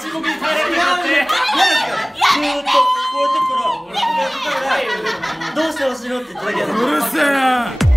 地獄に耐えられなくて嫌ですよねずっとこういうところこうやってからどうしてほしいのって言っただけですうるせえ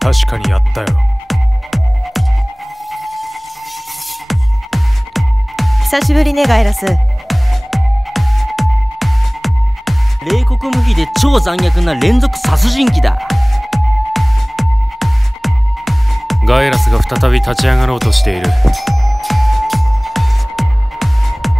確かにやったよ。久しぶりねガイラス。冷酷無比で超残虐な連続殺人鬼だ。ガイラスが再び立ち上がろうとしている。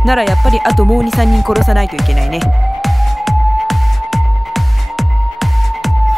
ならやっぱりあともう23人殺さないといけないね。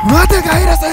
待てガイラス！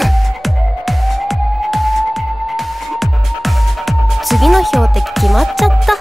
次の標的決まっちゃった。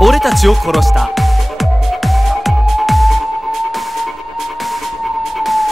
俺たちを殺した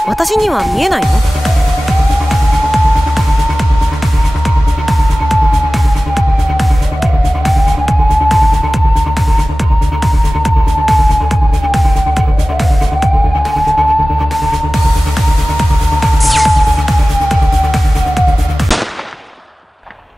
私には見えないの？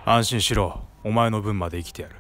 安心しろ。お前の分まで生きてやる。